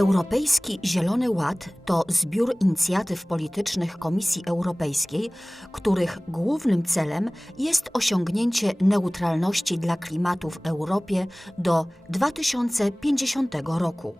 Europejski Zielony Ład to zbiór inicjatyw politycznych Komisji Europejskiej, których głównym celem jest osiągnięcie neutralności dla klimatu w Europie do 2050 roku.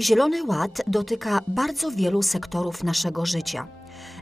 Zielony Ład dotyka bardzo wielu sektorów naszego życia: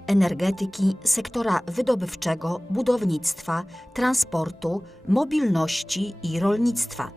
energetyki, sektora wydobywczego, budownictwa, transportu, mobilności i rolnictwa.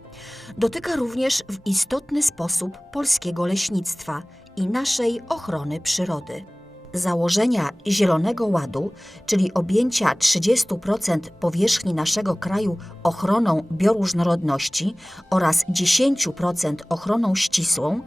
Dotyka również w istotny sposób polskiego leśnictwa i naszej ochrony przyrody. Założenia Zielonego Ładu, czyli objęcia 30% powierzchni naszego kraju ochroną bioróżnorodności oraz 10% ochroną ścisłą,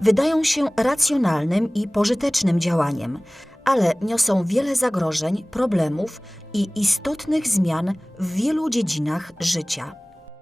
wydają się racjonalnym i pożytecznym działaniem, ale niosą wiele zagrożeń, problemów i istotnych zmian w wielu dziedzinach życia.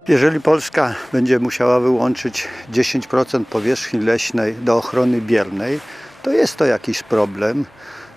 Jeżeli Polska będzie musiała wyłączyć 10% powierzchni leśnej do ochrony biernej, to jest to jakiś problem,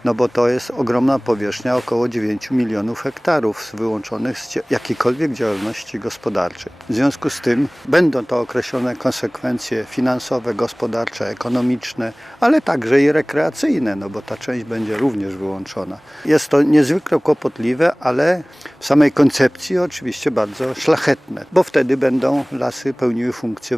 no bo to jest ogromna powierzchnia, około 9 milionów hektarów wyłączonych z jakiejkolwiek działalności gospodarczej. W związku z tym będą to określone konsekwencje finansowe, gospodarcze, ekonomiczne, ale także i rekreacyjne, no bo ta część będzie również wyłączona. Jest to niezwykle kłopotliwe, ale w samej koncepcji oczywiście bardzo szlachetne, bo wtedy będą lasy pełniły funkcję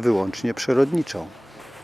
wyłącznie przyrodniczą.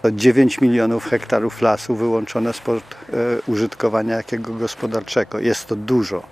To 9 milionów hektarów lasu wyłączone spod e, użytkowania jakiego gospodarczego. Jest to dużo.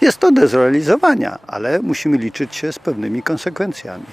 Jest to do zrealizowania, ale musimy liczyć się z pewnymi konsekwencjami.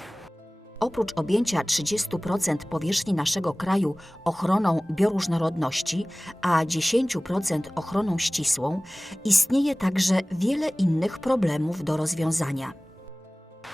Oprócz objęcia 30% powierzchni naszego kraju ochroną bioróżnorodności, a 10% ochroną ścisłą, istnieje także wiele innych problemów do rozwiązania.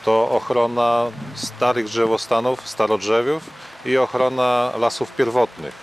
to ochrona starych drzewostanów, starodrzewiów i ochrona lasów pierwotnych.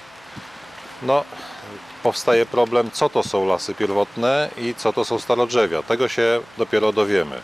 No, powstaje problem, co to są lasy pierwotne i co to są starodrzewia. Tego się dopiero dowiemy.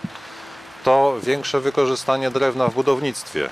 To większe wykorzystanie drewna w budownictwie.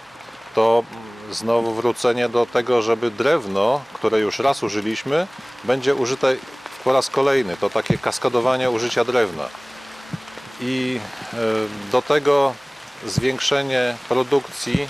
To znowu wrócenie do tego, żeby drewno, które już raz użyliśmy, będzie użyte po raz kolejny. To takie kaskadowanie użycia drewna i e, do tego zwiększenie produkcji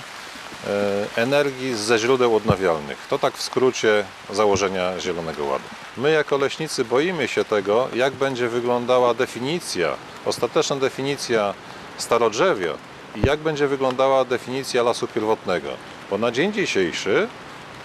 energii ze źródeł odnawialnych. To tak w skrócie założenia Zielonego Ładu. My jako leśnicy boimy się tego, jak będzie wyglądała definicja, ostateczna definicja starodrzewia i jak będzie wyglądała definicja lasu pierwotnego. Bo na dzień dzisiejszy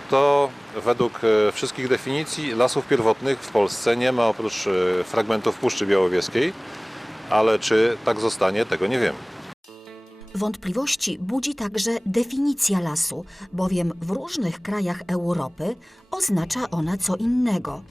to według e, wszystkich definicji lasów pierwotnych w Polsce nie ma oprócz e, fragmentów Puszczy Białowieskiej, ale czy tak zostanie, tego nie wiem. Wątpliwości budzi także definicja lasu, bowiem w różnych krajach Europy oznacza ona co innego.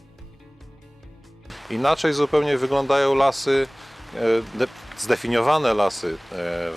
Inaczej zupełnie wyglądają lasy, e, de- zdefiniowane lasy e,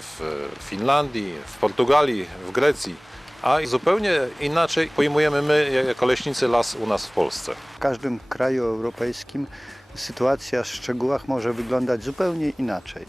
w Finlandii, w Portugalii, w Grecji, a zupełnie inaczej pojmujemy my jako leśnicy las u nas w Polsce. W każdym kraju europejskim sytuacja w szczegółach może wyglądać zupełnie inaczej.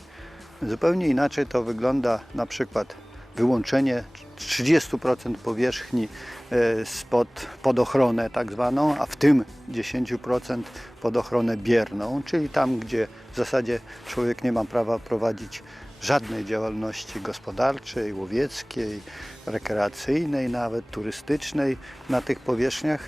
Zupełnie inaczej to wygląda na przykład wyłączenie 30% powierzchni e, spod, pod ochronę tak zwaną, a w tym 10% pod ochronę bierną, czyli tam, gdzie w zasadzie człowiek nie ma prawa prowadzić żadnej działalności gospodarczej, łowieckiej, rekreacyjnej, nawet turystycznej na tych powierzchniach.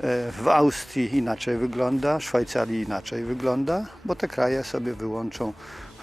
E, W Austrii inaczej wygląda, w Szwajcarii inaczej wygląda, bo te kraje sobie wyłączą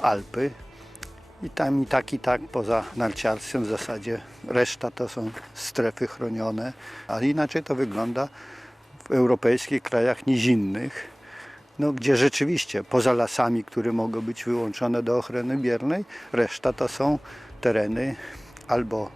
Alpy i tam i tak i tak poza narciarstwem w zasadzie reszta to są strefy chronione, ale inaczej to wygląda w europejskich krajach nizinnych, no, gdzie rzeczywiście poza lasami, które mogą być wyłączone do ochrony biernej, reszta to są tereny albo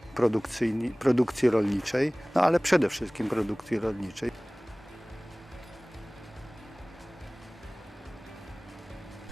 produkcji rolniczej, no ale przede wszystkim produkcji rolniczej.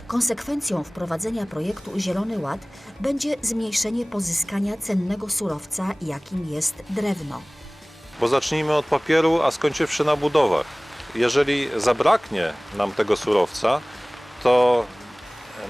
Konsekwencją wprowadzenia projektu Zielony Ład będzie zmniejszenie pozyskania cennego surowca, jakim jest drewno. Bo zacznijmy od papieru, a skończywszy na budowach. Jeżeli zabraknie nam tego surowca, to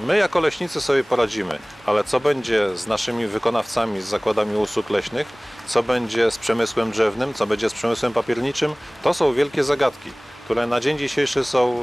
my jako leśnicy sobie poradzimy, ale co będzie z naszymi wykonawcami, z zakładami usług leśnych, co będzie z przemysłem drzewnym, co będzie z przemysłem papierniczym, to są wielkie zagadki, które na dzień dzisiejszy są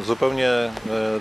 e, zupełnie e,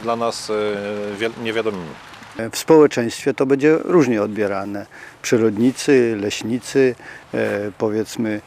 dla nas e, niewiadomymi. W społeczeństwie to będzie różnie odbierane. Przyrodnicy, leśnicy, powiedzmy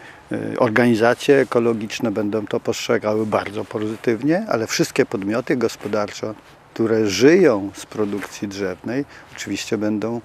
organizacje ekologiczne będą to postrzegały bardzo pozytywnie, ale wszystkie podmioty gospodarcze, które żyją z produkcji drzewnej, oczywiście będą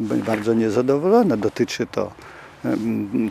bardzo niezadowolone. Dotyczy to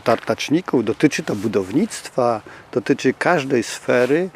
tartaczników, dotyczy to budownictwa, dotyczy każdej sfery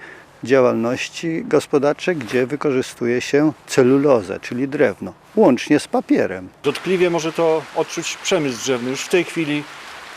działalności gospodarczej, gdzie wykorzystuje się celulozę, czyli drewno, łącznie z papierem. Dotkliwie może to odczuć przemysł drzewny. Już w tej chwili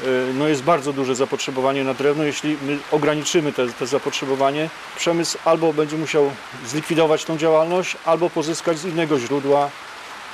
y, no jest bardzo duże zapotrzebowanie na drewno. Jeśli my ograniczymy te zapotrzebowanie, przemysł albo będzie musiał zlikwidować tą działalność, albo pozyskać z innego źródła,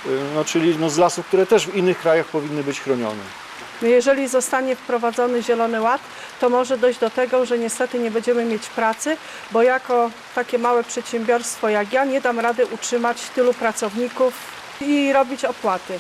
y, no, czyli no z lasów, które też w innych krajach powinny być chronione. No Jeżeli zostanie wprowadzony Zielony Ład, to może dojść do tego, że niestety nie będziemy mieć pracy, bo jako takie małe przedsiębiorstwo jak ja nie dam rady utrzymać tylu pracowników i robić opłaty.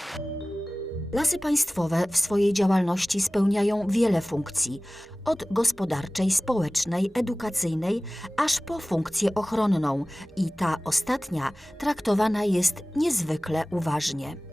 Lasy państwowe w swojej działalności spełniają wiele funkcji, od gospodarczej, społecznej, edukacyjnej, aż po funkcję ochronną i ta ostatnia traktowana jest niezwykle uważnie.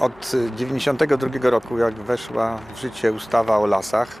Od 92 roku, jak weszła w życie ustawa o lasach,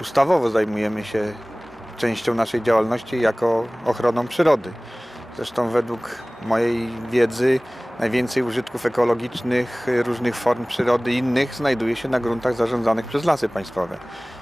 ustawowo zajmujemy się częścią naszej działalności jako ochroną przyrody. Zresztą według mojej wiedzy najwięcej użytków ekologicznych, różnych form przyrody innych znajduje się na gruntach zarządzanych przez lasy państwowe.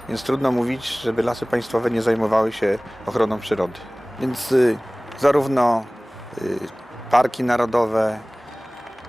Więc trudno mówić, żeby lasy państwowe nie zajmowały się ochroną przyrody. Więc y, zarówno y, parki narodowe,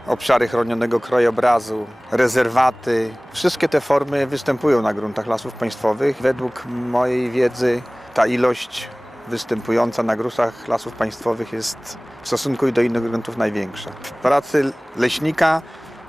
obszary chronionego krajobrazu, rezerwaty. Wszystkie te formy występują na gruntach lasów państwowych. Według mojej wiedzy ta ilość występująca na gruntach lasów państwowych jest w stosunku do innych gruntów największa. W pracy leśnika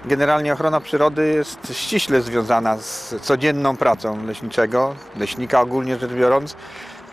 generalnie ochrona przyrody jest ściśle związana z codzienną pracą leśniczego, leśnika ogólnie rzecz biorąc,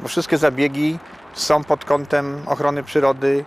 bo wszystkie zabiegi są pod kątem ochrony przyrody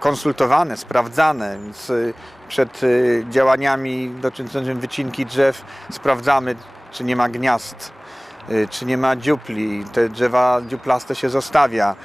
konsultowane, sprawdzane, więc y, przed y, działaniami dotyczącymi wycinki drzew sprawdzamy, czy nie ma gniazd, y, czy nie ma dziupli, te drzewa dziuplaste się zostawia.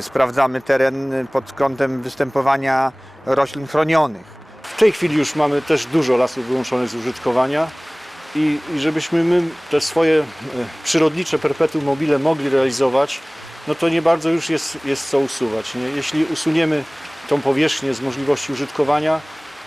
Sprawdzamy teren pod kątem występowania roślin chronionych. W tej chwili już mamy też dużo lasów wyłączonych z użytkowania i, i żebyśmy my te swoje przyrodnicze perpetuum mobile mogli realizować, no to nie bardzo już jest, jest co usuwać. Nie? Jeśli usuniemy tą powierzchnię z możliwości użytkowania,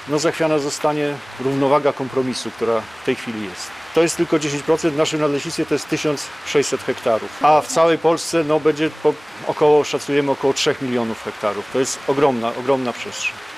no zachwiana zostanie równowaga kompromisu, która w tej chwili jest. To jest tylko 10%, w naszym nadleśnictwie to jest 1600 hektarów, a w całej Polsce no, będzie po, około, szacujemy około 3 milionów hektarów. To jest ogromna, ogromna przestrzeń.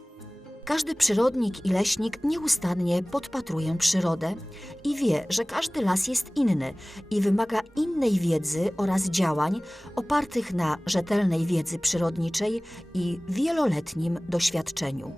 Każdy przyrodnik i leśnik nieustannie podpatruje przyrodę i wie, że każdy las jest inny i wymaga innej wiedzy oraz działań opartych na rzetelnej wiedzy przyrodniczej i wieloletnim doświadczeniu.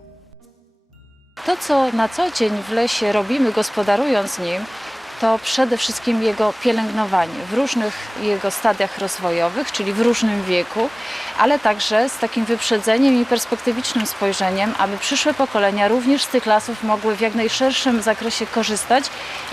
To, co na co dzień w lesie robimy, gospodarując nim, to przede wszystkim jego pielęgnowanie w różnych jego stadiach rozwojowych, czyli w różnym wieku, ale także z takim wyprzedzeniem i perspektywicznym spojrzeniem, aby przyszłe pokolenia również z tych lasów mogły w jak najszerszym zakresie korzystać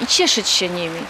i cieszyć się nimi.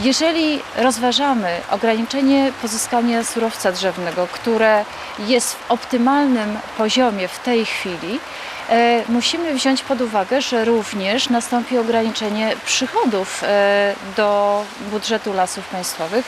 Jeżeli rozważamy ograniczenie pozyskania surowca drzewnego, które jest w optymalnym poziomie w tej chwili, musimy wziąć pod uwagę, że również nastąpi ograniczenie przychodów e, do budżetu lasów państwowych.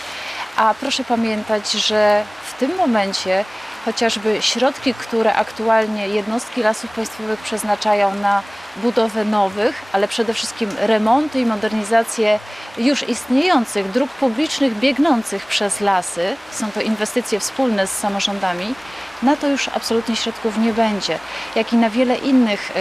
A proszę pamiętać, że w tym momencie chociażby środki, które aktualnie jednostki lasów państwowych przeznaczają na budowę nowych, ale przede wszystkim remonty i modernizację już istniejących dróg publicznych biegnących przez lasy, są to inwestycje wspólne z samorządami, na to już absolutnie środków nie będzie, jak i na wiele innych y,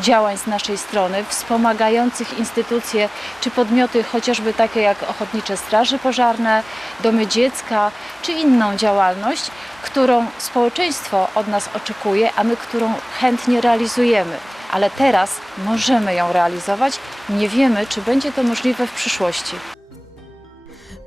działań z naszej strony, wspomagających instytucje czy podmioty, chociażby takie jak Ochotnicze Straże Pożarne, Domy Dziecka, czy inną działalność, którą społeczeństwo od nas oczekuje, a my którą chętnie realizujemy. Ale teraz możemy ją realizować. Nie wiemy, czy będzie to możliwe w przyszłości.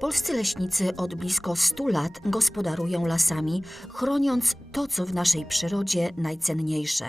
Polscy leśnicy od blisko 100 lat gospodarują lasami, chroniąc to, co w naszej przyrodzie najcenniejsze.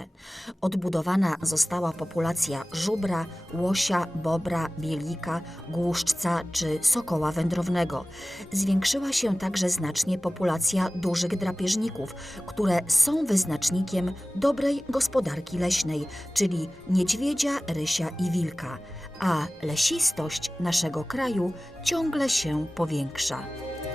Odbudowana została populacja żubra, łosia, bobra, bielika, głuszczca czy sokoła wędrownego. Zwiększyła się także znacznie populacja dużych drapieżników, które są wyznacznikiem dobrej gospodarki leśnej, czyli niedźwiedzia, rysia i wilka a lesistość naszego kraju ciągle się powiększa.